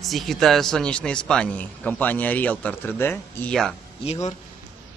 Всіх вітаю сонячної Іспанії. Компанія Realtor 3D і я, Ігор,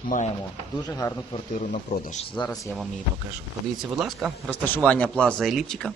маємо дуже гарну квартиру на продаж. Зараз я вам її покажу. Подивіться, будь ласка, розташування плаза еліптика,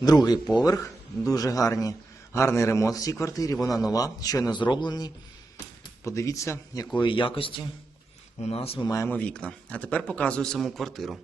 другий поверх, дуже гарні, гарний ремонт в цій квартирі. Вона нова, щойно зроблений. Подивіться, якої якості у нас ми маємо вікна. А тепер показую саму квартиру.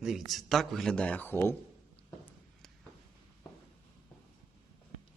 Дивіться, так виглядає хол.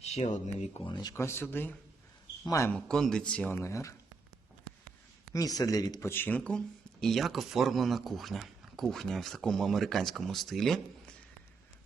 Ще одне віконечко сюди. Маємо кондиціонер, місце для відпочинку і як оформлена кухня. Кухня в такому американському стилі.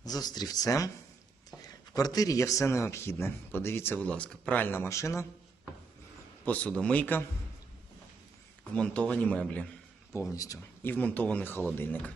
З острівцем. В квартирі є все необхідне. Подивіться, будь ласка, пральна машина, посудомийка, вмонтовані меблі повністю. І вмонтований холодильник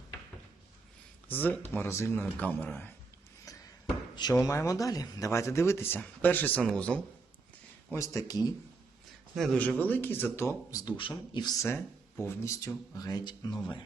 з морозильною камерою. Що ми маємо далі? Давайте дивитися. Перший санвузол. Ось такий. Не дуже великий, зато з душем і все повністю геть нове.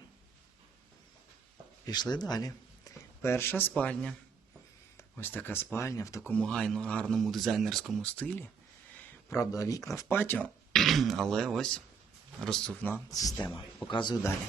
Пішли далі. Перша спальня. Ось така спальня в такому гайно гарному дизайнерському стилі. Правда, вікна в патіо, але ось розсувна система. Показую далі.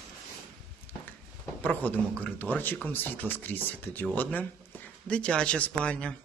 Проходимо коридорчиком, світло скрізь світодіодне. Дитяча спальня.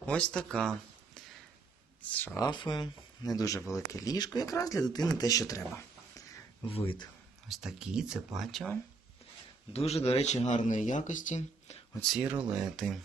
Ось така. З шафою. Не дуже велике ліжко. Якраз для дитини те, що треба. Вид. Ось такий, це патіо. Дуже, до речі, гарної якості. Оці рулети.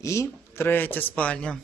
І третя спальня.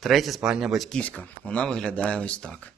Третя спальня батьківська. Вона виглядає ось так.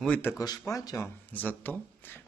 Вид також патіо, зато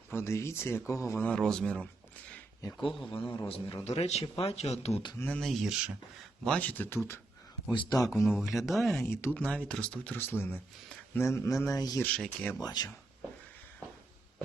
подивіться, якого вона розміру. Якого воно розміру. До речі, патіо тут не найгірше. Бачите, тут ось так воно виглядає, і тут навіть ростуть рослини. Не, не найгірше, яке я бачив.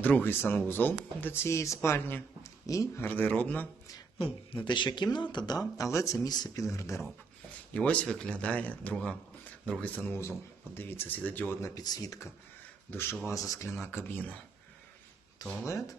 Другий санвузол до цієї спальні. І гардеробна. Ну, не те, що кімната, да, але це місце під гардероб. І ось виглядає друга, другий санвузол. Подивіться, світодіодна підсвітка, душова заскляна кабіна. Туалет,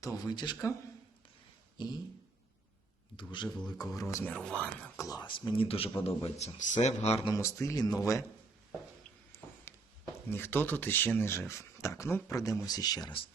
то витяжка і дуже великого розміру ванна. Клас. Мені дуже подобається. Все в гарному стилі, нове. Ніхто тут іще не жив. Так, ну пройдемося ще раз.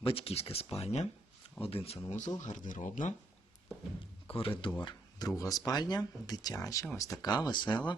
Батьківська спальня, один санвузол, гардеробна, коридор, друга спальня, дитяча, ось така весела.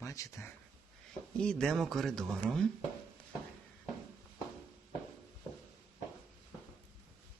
Бачите? І йдемо коридором.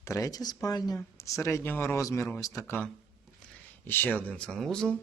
Третя спальня середнього розміру, ось така. І ще один санвузол.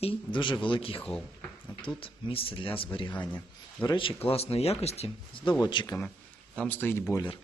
І дуже великий хол. А тут місце для зберігання. До речі, класної якості з доводчиками. Там стоїть бойлер.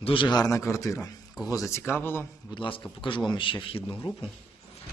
Дуже гарна квартира. Кого зацікавило, будь ласка, покажу вам ще вхідну групу.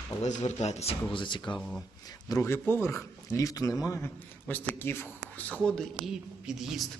Але звертайтеся, кого зацікавило. Другий поверх, ліфту немає. Ось такі сходи і під'їзд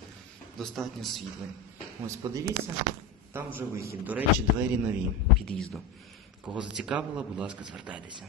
достатньо світлий. Ось подивіться, там вже вихід. До речі, двері нові під'їзду. Кого зацікавило, будь ласка, звертайтеся.